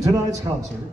Tonight's concert,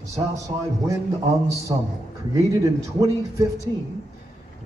the Southside Wind Ensemble. Created in 2015,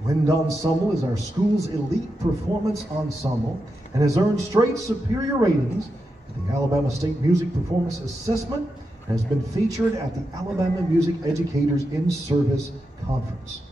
Wind Ensemble is our school's elite performance ensemble and has earned straight superior ratings at the Alabama State Music Performance Assessment and has been featured at the Alabama Music Educators in Service Conference.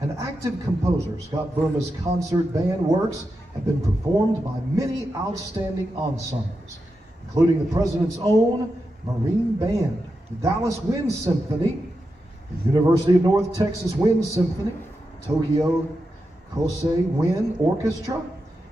An active composer, Scott Boerma's concert band works have been performed by many outstanding ensembles, including the President's own Marine Band, the Dallas Wind Symphony, the University of North Texas Wind Symphony, Tokyo Kosei Wind Orchestra,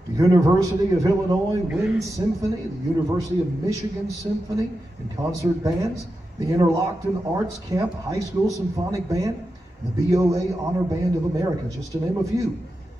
the University of Illinois Wind Symphony, the University of Michigan Symphony and concert bands, the Interlochen Arts Camp High School Symphonic Band, and the BOA Honor Band of America, just to name a few.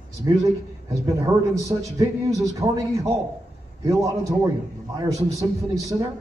His music has been heard in such venues as Carnegie Hall, Hill Auditorium, the Meyerson Symphony Center,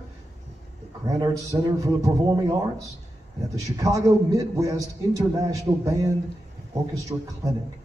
the Krannert Center for the Performing Arts, and at the Chicago Midwest International Band and Orchestra Clinic.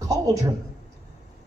Cauldron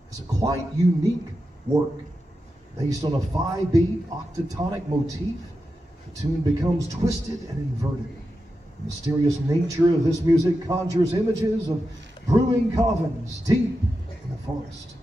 is a quite unique work. Based on a five-beat octatonic motif, the tune becomes twisted and inverted. The mysterious nature of this music conjures images of brewing covens deep in the forest.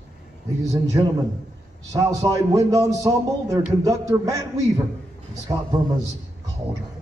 Ladies and gentlemen, Southside Wind Ensemble, their conductor Matt Weaver, Scott Boerma's Cauldron.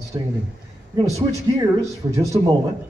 Outstanding. We're going to switch gears for just a moment.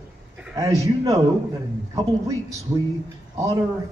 As you know, in a couple of weeks we honor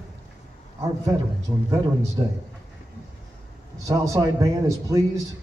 our veterans on Veterans Day. The Southside Band is pleased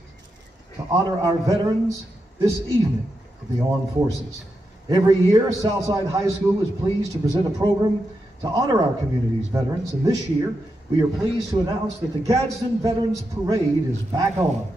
to honor our veterans this evening of the Armed Forces. Every year, Southside High School is pleased to present a program to honor our community's veterans, and this year we are pleased to announce that the Gadsden Veterans Parade is back on.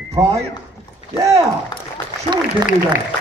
The Pride? Yeah, sure we can do that.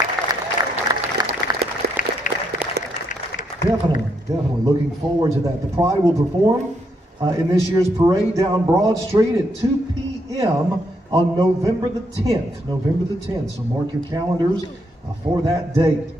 Definitely, definitely. Looking forward to that. The Pride will perform uh, in this year's parade down Broad Street at 2 p.m. on November the 10th. November the 10th. So mark your calendars uh, for that date.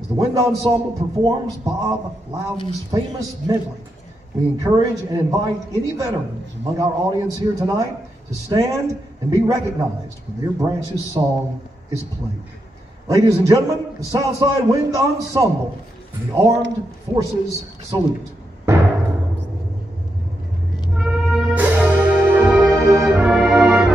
As the Wind Ensemble performs Bob Lowden's famous medley, we encourage and invite any veterans among our audience here tonight to stand and be recognized when their branch's song is played. Ladies and gentlemen, the Southside Wind Ensemble and the Armed Forces Salute.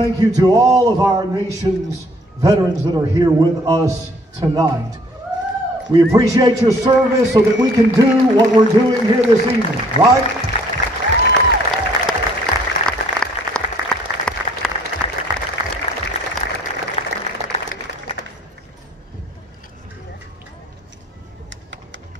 Thank you to all of our nation's veterans that are here with us tonight. We appreciate your service so that we can do what we're doing here this evening, right?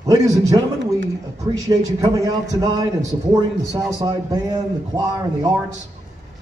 Ladies and gentlemen, we appreciate you coming out tonight and supporting the Southside Band, the choir, and the arts.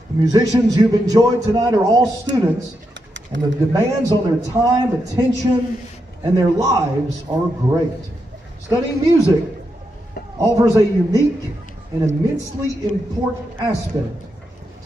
The musicians you've enjoyed tonight are all students, and the demands on their time, attention, and their lives are great. Studying music offers a unique and immensely important aspect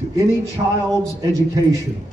to any child's education.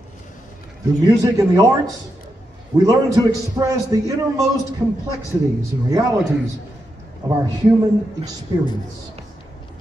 Through music and the arts, we learn to express the innermost complexities and realities of our human experience.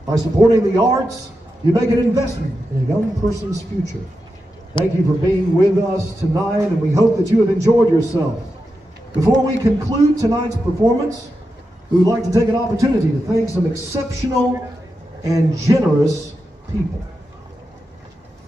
By supporting the arts, you make an investment in a young person's future. Thank you for being with us tonight, and we hope that you have enjoyed yourself. Before we conclude tonight's performance, we would like to take an opportunity to thank some exceptional and generous people.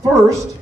First,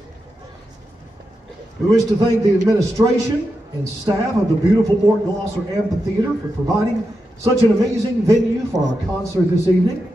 we wish to thank the administration and staff of the beautiful Mort Glosser Amphitheater for providing such an amazing venue for our concert this evening.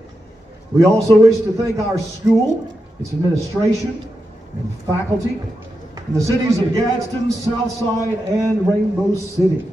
We also wish to thank our school, its administration, and faculty in the cities of Gadsden, Southside, and Rainbow City.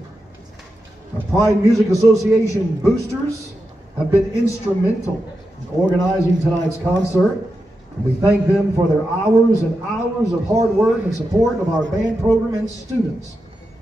Our Pride Music Association boosters have been instrumental in organizing tonight's concert. And we thank them for their hours and hours of hard work and support of our band program and students.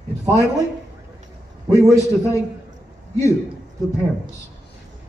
And finally, we wish to thank you, the parents,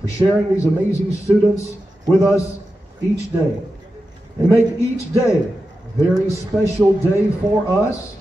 for sharing these amazing students with us each day. and make each day a very special day for us.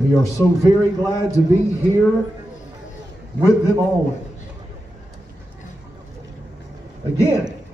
We are so very glad to be here with them always. Again,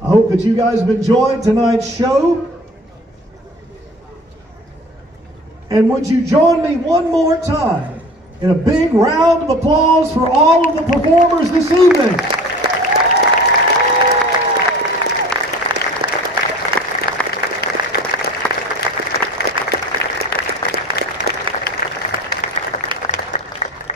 I hope that you guys have enjoyed tonight's show. And would you join me one more time in a big round of applause for all of the performers this evening?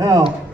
Now,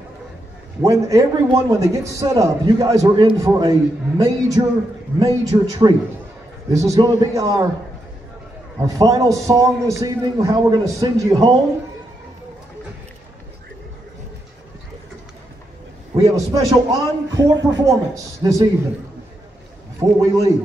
when everyone, when they get set up, you guys are in for a major, major treat. This is going to be our, our final song this evening, how we're going to send you home. We have a special encore performance this evening before we leave.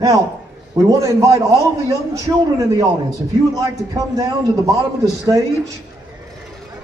Now, we want to invite all of the young children in the audience. If you would like to come down to the bottom of the stage,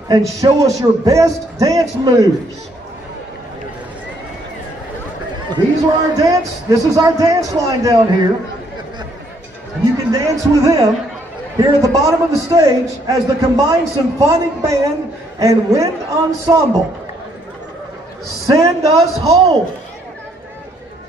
and show us your best dance moves. These are our dance, this is our dance line down here. You can dance with them here at the bottom of the stage as the combined symphonic band and wind ensemble send us home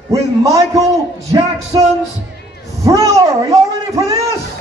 with Michael Jackson's Thriller. Are y'all ready for this?